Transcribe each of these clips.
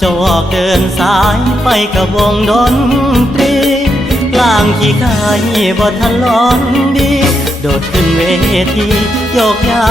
จะออกเดินสายไปกับวงดนตรีกลางขี้ขายบ่ทันร้อนดี โดดขึ้นเวทีโยกย้า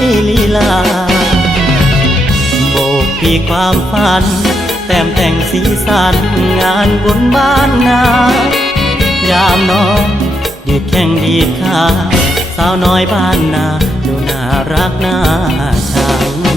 ยลีลาโบกปีความฝัน แต้มแต่งสีสันงานบุญบ้านนายามนอนดีดแข่งดีดขาสาวน้อยบ้านนาดูน่ารักน่าชัง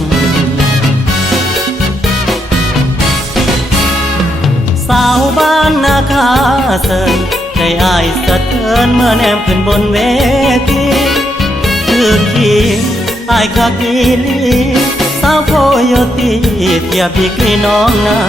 าวบ้านนาคาเซินใจอายสะเทือนเมื่อแนมขึ้นบนเวทีคือขี้อายคักอีลีสาวโพโยตีเทียบพี่กีน้องนา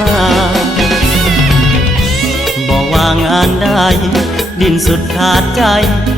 บอกว่างานใดดินสุดขาดใจ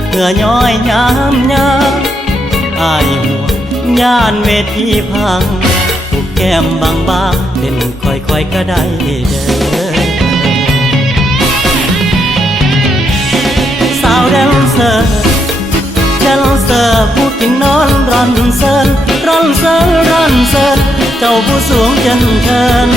เหงื่อย้อยยามยามอายหัวย่านเวทีพังผูกแก้มบางๆเล่นค่อยๆก็ได้เด้อ กินนอนรันเซินรันเซินรันเซินเจ้าผู้สูงจันเทิน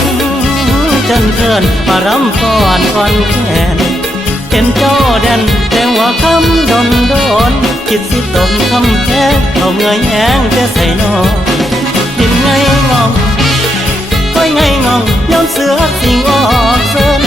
จันเทินมารำฟ้อนคอนแขนเป็นเจ้าแดนแต่หัวคำดนโดนคิดสิตนคำแค่เอาเงยแหงจะใส่นอนดินไงงองค่อยไงงองย้อนเสือสิงออกเซิน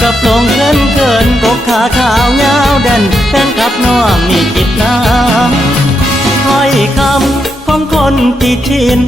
กระโปรงเกินเกินกกขาขาวยาเด่นแฟนขับน้องนี่คิดน้ำ ถ้อยคำของคนติดชิน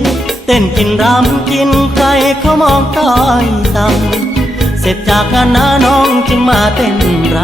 เต้นกินรำกินใครเขามองต้อยต่ำเสร็จจากงานนาน้องจึงมาเต้นร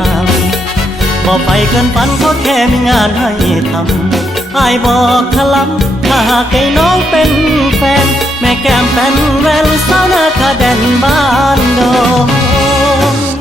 ำบอกไปเกินฝันเขาแค่มีงานให้ทำไอ้ายบอกขลับถ้าหากให้น้องเป็นแฟน แม่แก้มเป็นแวนสาวนาคาแดนบ้านโดง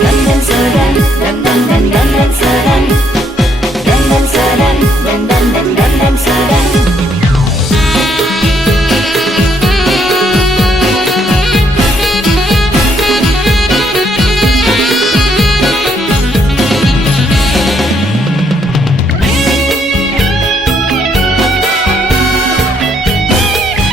Dan dan sedan, dan dan dan dan dan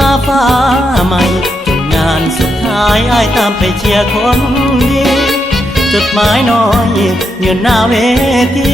มาฟ้าใหม่จนงานสุดท้ายอายตามไปเชียร์คนดีจดหมายน้อยยืนหน้าเวที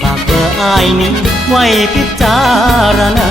ฝากเบอร์อายนี้ไว้พิจารณา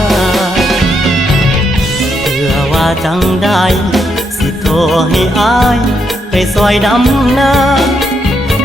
เพื่อว่าจังได้สิโทรให้อายไปซอยดำนา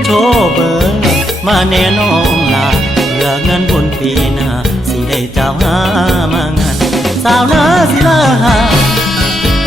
โชว์เบอร์มาแน่น้องลาเพื่อเงินบุญปีหน้าสิได้เจ้าหามางานสาวนา สิลาหา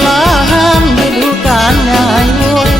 ลาห้ามฤดูกาลงายมวย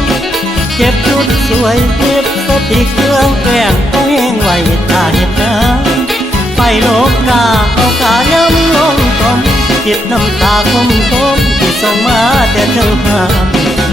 เก็บชุดสวยเก็บสติเครื่องแกล้งก็แห้งไว้ตาเห็ดน้ำไปโลกกาเอากาย้ำลงตมคิดน้ำตาคมคมที่ส่งมาแต่เธอหาม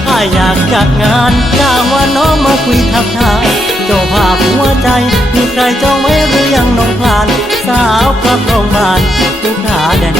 อ้าอยากจัดงานจ้างว่าน้องมาคุยทักทายเจ้าภาพหัวใจ มีใครจองไว้หรือยังน้องพลาน สาวกลับโรงพยาบาลผู้ขาแดน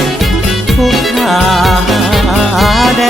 า